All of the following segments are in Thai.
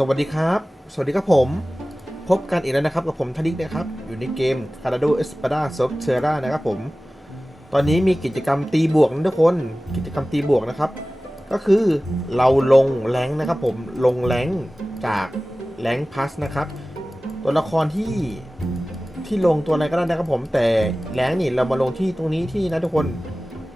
สวัสดีครับ สวัสดีครับผม พบกันอีกแล้วนะครับกับผมธนิกนะครับ อยู่ในเกม c a r a d o Espada s o f t e r a นะครับผม ตอนนี้มีกิจกรรมตีบวกนะทุกคน กิจกรรมตีบวกนะครับ ก็คือเราลงแรงนะครับผมลงแรงจากแรงพัสนะครับ ตัวละครที่ที่ลงตัวอะไรก็ได้นะครับผม แต่แรงนี่เรามาลงที่ตรงนี้ที่นะทุกคน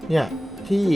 เนี่ยที่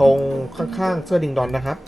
ตรงข้างๆเสื้อดิงดอนนะครับ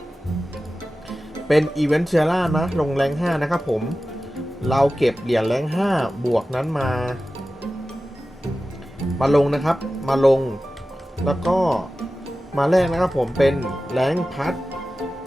เป็นอีเวนต์เชียร่านะ ลงแรง 5 นะครับผม เราเก็บเหรียญแรง 5 บวกนั้นมา มาลงนะครับ มาลง แล้วก็มาแลกนะครับผมเป็นแรงพัด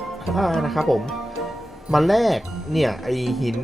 5นะครับผม มาแลกเนี่ยไอหิน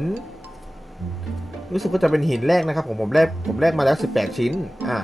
รู้สึกว่าจะเป็นหินแรกนะครับผม ผมแรกผมแรกมาแล้ว 18 ชิ้น อะ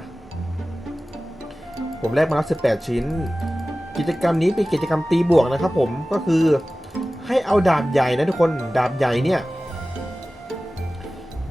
ผมแรกมาแล้ว 18 ชิ้น กิจกรรมนี้เป็นกิจกรรมตีบวกนะครับผม ก็คือ ให้เอาดาบใหญ่นะทุกคนดาบใหญ่เนี่ย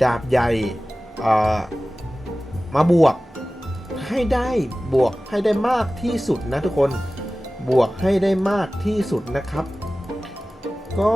ดาบใหญ่มาบวกให้ได้บวกให้ได้มากที่สุดนะทุกคนบวกให้ได้มากที่สุดนะครับ ก็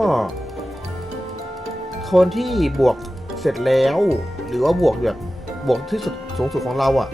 คนที่บวกเสร็จแล้ว หรือว่าบวกแบบบวกที่สุดสูงสุดของเราอะ่ะ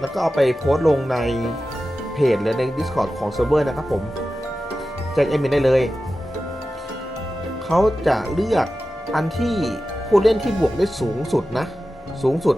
แล้วก็เอาไปโพสต์ลงในเพจหรือใน Discord ของเซิร์ฟเวอร์นะครับผมแจ้งเอมินได้เลย เขาจะเลือกอันที่ผู้เล่นที่บวกได้สูงสุดนะ สูงสุด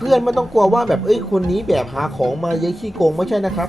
เพื่อนๆไม่ต้องกลัวว่าแบบเอ้ยคนนี้แบบหาของมาเยอะขี้โกงไม่ใช่นะครับ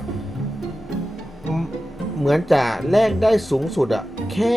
เหมือนจะแลกได้สูงสุดอะแค่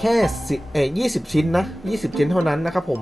แค่สิเอ้ยี่สิบชิ้นนะยี่สิบชิ้นเท่านั้นนะครับผม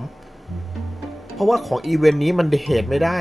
เพราะว่าของอีเวนต์นี้มันเทรดไม่ได้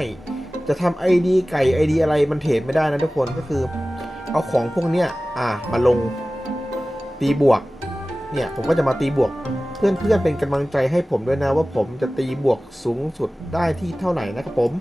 จะทำไอดีไก่ไอดีอะไรมันเทรดไม่ได้นะทุกคนก็คือ เอาของพวกเนี้ยอ่ามาลง ตีบวก เนี่ยผมก็จะมาตีบวก เพื่อนๆเป็นกำลังใจให้ผมด้วยนะว่าผมจะตีบวกสูงสุดได้ที่เท่าไหร่นะครับผม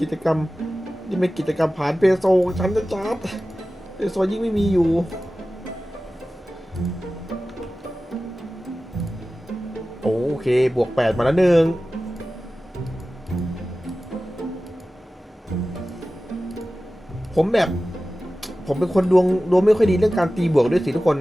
กิจกรรมนี่เป็นกิจกรรมผ่านเปโซของฉันนะจ๊ะเปโซยิ่งไม่มีอยู่โอเค บวก 8 มาแล้วหนึ่งผมแบบ ผมเป็นคนดวงดวงไม่ค่อยดีเรื่องการตีบวกด้วยสิทุกคน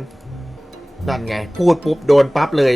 นั่นไง พูดปุ๊บโดนปั๊บเลย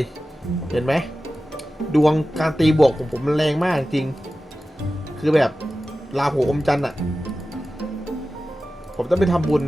เห็นไหม ดวงการตีบวกของผมมันแรงมากจริง คือแบบลาหูอมจันทร์อะผมต้องไปทำบุญ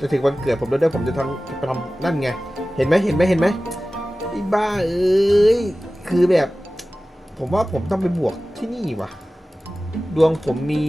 จะถึงวันเกิดผมแล้วด้วยผมจะทำไปทำนั่นไง เห็นไหมเห็นไหมเห็นไหมไอ้บ้าเอ้ย คือแบบ ผมว่าผมต้องไปบวกที่นี่ว่ะดวงผมมี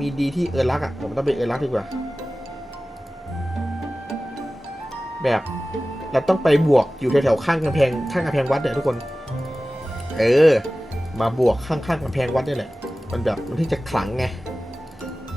มีดีที่เออรักอะ ผมต้องไปเออรักดีกว่า แบบเราต้องไปบวกอยู่แถวๆข้างกำแพงข้างกำแพงวัดเนี่ยทุกคน เออ มาบวกข้างๆกำแพงวัดนี่แหละ มันแบบมันที่จะขลังไง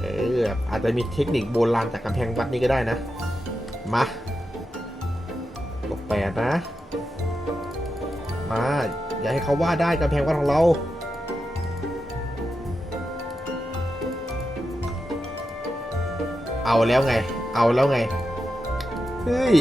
เออแบบอาจจะมีเทคนิคโบราณจากกำแพงวัดนี้ก็ได้นะ มาบวกแปดนะ มา อย่าให้เขาว่าได้กำแพงวัดของเราเอาแล้วไง เอาแล้วไง เฮ้ย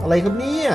อะไรครับเนี่ย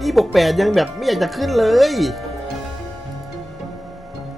นี่บวกแปดยังแบบไม่อยากจะขึ้นเลย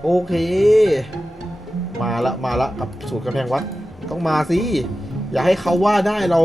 โอเค มาละมาละกับสูตรกำแพงวัด ต้องมาสิ อย่าให้เขาว่าได้เรา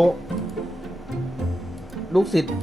ลูกศิษย์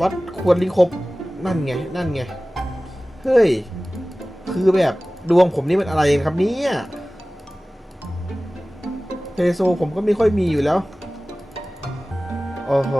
วัดควรลิคบนั่นไง นั่นไง เฮ้ย คือแบบดวงผมนี่มันอะไรครับเนี่ยเพโซผมก็ไม่ค่อยมีอยู่แล้ว อ้โห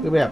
คือแบบ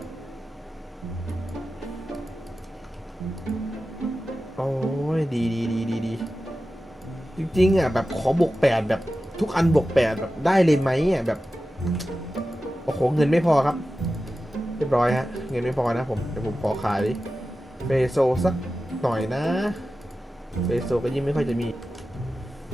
โอ้ย ดีดีดีดีดีจริงๆ อะ แบบขอบวกแปดแบบทุกอันบวกแปดแบบได้เลยไหมอะ แบบ โอ้โห เงินไม่พอครับ เรียบร้อยฮะ เงินไม่พอนะผม เดี๋ยวผมขอขายเฟโซสักหน่อยนะ เฟโซก็ยิ่งไม่ค่อยจะมี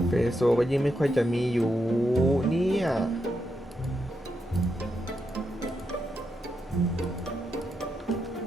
เฟโซก็ยิ่งไม่ค่อยจะมีอยู่เนี่ย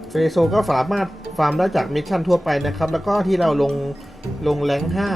เฟโซก็สามารถฟาร์มได้จากมิชชั่นทั่วไปนะครับ แล้วก็ที่เราลงลงแรงห้า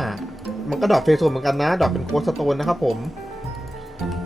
มันก็ดรอปเฟโซเหมือนกันนะดรอปเป็นโคสโตนนะครับผม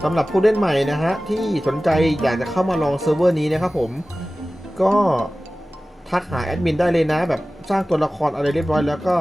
สำหรับผู้เล่นใหม่นะฮะ ที่สนใจอยากจะเข้ามาลองเซิร์ฟเวอร์นี้นะครับผม ก็ทักหาแอดมินได้เลยนะ แบบสร้างตัวละครอะไรเรียบร้อยแล้วก็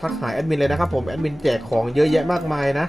ทักหาแอดมินเลยนะครับผมแอดมินแจกของเยอะแยะมากมายนะ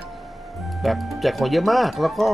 แบบแจกของเยอะมากแล้วก็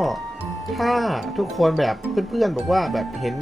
ถ้าทุกคนแบบเพื่อนๆบอกว่าแบบเห็น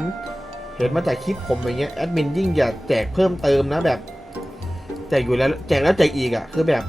เห็นมาจากคลิปผมอย่างเงี้ยแอดมินยิ่งอย่าแจกเพิ่มเติมนะแบบแจกอยู่แล้วแจกแล้วแจกอีกอะ่ะคือแบบ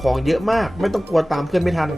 ของเยอะมาก ไม่ต้องกลัวตามเพื่อนไม่ทัน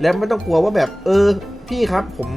แล้วไม่ต้องกลัวว่าแบบ เออ พี่ครับผม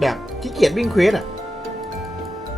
แบบที่เกียจวิ่งเควสอะ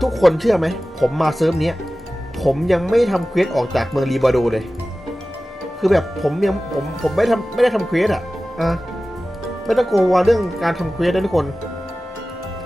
ทุกคนเชื่อไหมผมมาเซิร์ฟเนี้ย ผมยังไม่ทำเควสออกจากเมืองรีบาโดเลย คือแบบผมยังผมผมไม่ทำไม่ได้ทำเควสอะอะไม่ต้องกลัวเรื่องการทำเควสนะทุกคน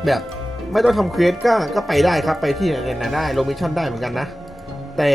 แบบไม่ต้องทำเควสก็ก็ไปได้ครับไปที่ไหนได้โลมิชชั่นได้เหมือนกันนะ แต่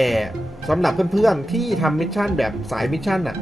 สำหรับเพื่อนๆที่ทำมิชชั่นแบบสายมิชชั่นอะ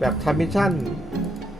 แบบทำมิชชั่น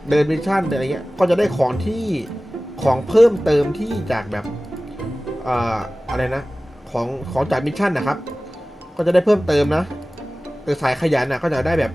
เดินมิชชั่นอะไรเงี้ยก็จะได้ของที่ของเพิ่มเติมที่จากแบบอ่าอะไรนะ ของของจากมิชชั่นนะครับ ก็จะได้เพิ่มเติมนะ แต่สายขยันนะก็จะได้แบบ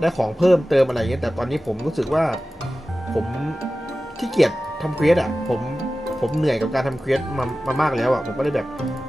ได้ของเพิ่มเติมอะไรเงี้ยแต่ตอนนี้ผมรู้สึกว่า ผมขี้เกียจทำเควสอะ ผมผมเหนื่อยกับการทำเควสมามามากแล้วอะผมก็เลยแบบ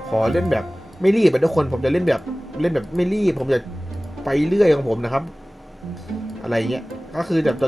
ขอเล่นแบบไม่รีบอะทุกคน ผมจะเล่นแบบเล่นแบบไม่รีบผมจะไปเรื่อยของผมนะครับ อะไรเงี้ยก็คือแบบจะ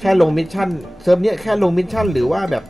แค่ลงมิชชั่นเซิร์ฟเนี้ยแค่ลงมิชชั่นหรือว่าแบบ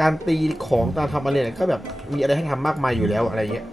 การตีของการทำอะไรเนี่ยก็แบบมีอะไรให้ทำมากมายอยู่แล้วอะไรเงี้ย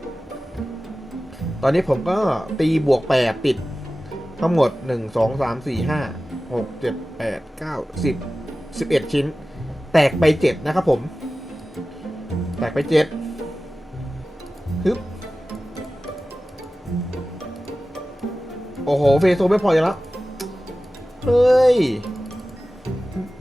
ตอนนี้ผมก็ตีบวกแปดติด ทั้งหมดหนึ่งสองสามสี่ห้าหกเจ็ดแปดเก้าสิบสิบเอ็ดชิ้น แตกไปเจ็ดนะครับผม แตกไปเจ็ดฮึบโอ้โห เฟโซไม่พออยู่แล้ว เฮ้ย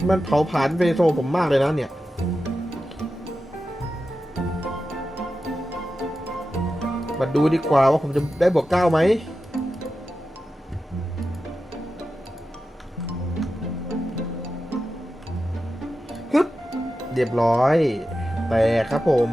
มันเผาผลาญเฟโซผมมากเลยนะเนี่ย ดูดีกว่าว่าผมจะได้บวกเก้าไหมฮึบเรียบร้อย แต่ครับผม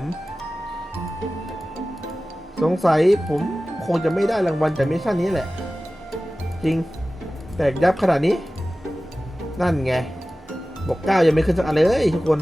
สงสัยผมคงจะไม่ได้รางวัลจากมิชชั่นนี้แหละ จริง แตกยับขนาดนี้ นั่นไงบอกเก้ายังไม่ขึ้นสักอันเลยทุกคน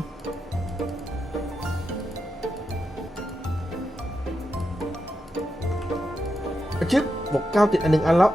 กเก้าติดอันหนึ่งอันแล้ว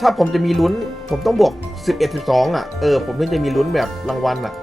ถ้าผมจะมีลุ้น ผมต้องบวกสิบเอ็ดสิบสองอะ เออ ผมถึงจะมีลุ้นแบบรางวัลอะ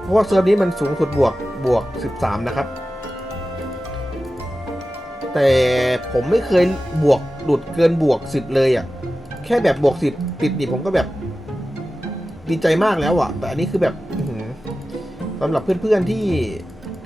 เพราะว่าเซิร์ฟนี้มันสูงสุดบวกบวกสิบสามนะครับ แต่ผมไม่เคยบวกหลุดเกินบวกสิบเลยอะ แค่แบบบวกสิบติดนี่ผมก็แบบดีใจมากแล้วอะ แต่อันนี้คือแบบสำหรับเพื่อนๆที่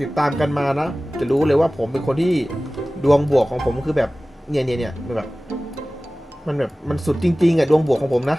ติดตามกันมานะ จะรู้เลยว่าผมเป็นคนที่ ดวงบวกของผมคือแบบเนี่ยเนี่ยเนี่ยมันแบบ มันแบบมันสุดจริงๆอะดวงบวกของผมนะ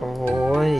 โอ้ย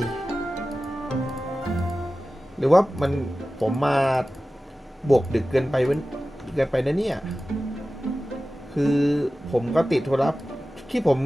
หรือว่ามันผมมาบวกดึกเกินไปเว้นเกินไปนะเนี่ย คือผมก็ติดธุระที่ผม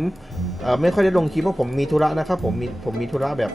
ไม่ค่อยได้ลงคลิปเพราะผมมีธุระนะครับผมมีผมมีธุระแบบ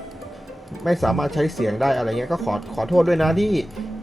ไม่สามารถใช้เสียงได้อะไรเงี้ยก็ขอขอโทษด้วยนะที่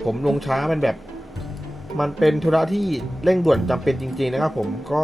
ผมลงช้ามันแบบ มันเป็นธุระที่เร่งด่วนจำเป็นจริง ๆ นะครับผมก็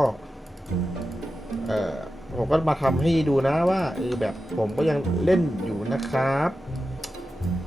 เออผมก็มาทำให้ดูนะว่าเออแบบผมก็ยังเล่นอยู่นะครับ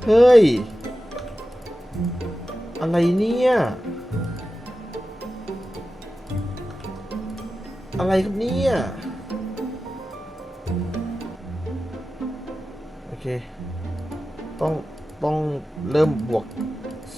เฮ้ยอะไรเนี่ย อะไรครับเนี่ย โอเค ต้องต้องเริ่มบวก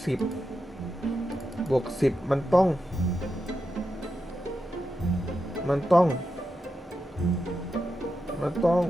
สิบบวกสิบมันต้อง มันต้อง มันต้อง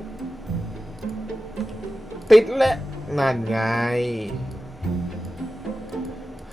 ติดและนั่นไง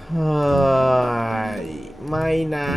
เฮ้ยไม่นะ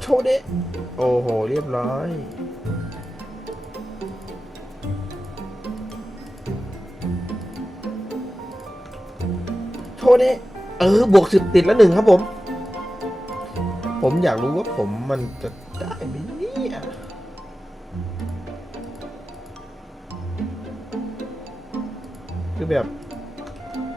โชเดโอ้โห เรียบร้อย โชเดะเออบวกสิบติดแล้วหนึ่งครับผม ผมอยากรู้ว่าผมมันจะได้ไหมเนี่ยคือแบบ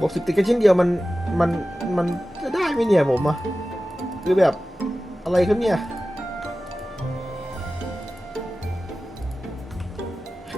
บวกสิบติดกันชิ้นเดียวมันมันมันจะได้ไหมเนี่ยผมอะคือแบบอะไรครับเนี่ย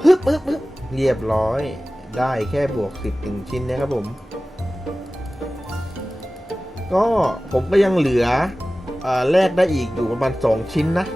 ปึ๊บปึ๊บเรียบร้อยได้แค่บวกสิบถึงชิ้นนะครับผม ก็ผมก็ยังเหลืออแลกได้อีกอยู่ประมาณ 2 ชิ้นนะ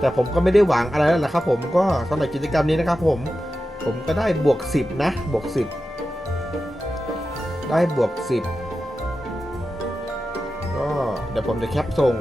แต่ผมก็ไม่ได้หวังอะไรแล้วแหละครับผมก็สำหรับกิจกรรมนี้นะครับผม ผมก็ได้บวก 10 นะ บวก 10 ได้บวก 10 ก็เดี๋ยวผมจะแคปส่ง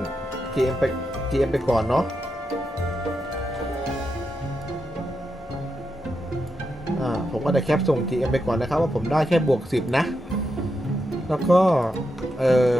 GM ไป GM ไปก่อนเนาะผมก็ได้แคปส่ง GM ไปก่อนนะครับ ว่าผมได้แค่บวก 10 นะ แล้วก็ เออ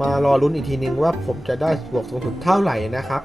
มารอลุ้นอีกทีนึงว่าผมจะได้บวกสูงสุดเท่าไหร่นะครับ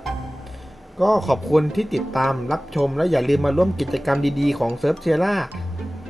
ก็ขอบคุณที่ติดตามรับชมและอย่าลืมมาร่วมกิจกรรมดีๆของเซิร์ฟเชียร่า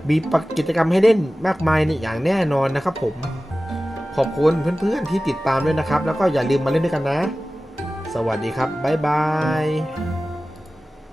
มีกิจกรรมให้เล่นมากมายเนี่ยอย่างแน่นอนนะครับผม ขอบคุณเพื่อนๆที่ติดตามด้วยนะครับ แล้วก็อย่าลืมมาเล่นด้วยกันนะ สวัสดีครับ บ๊ายบาย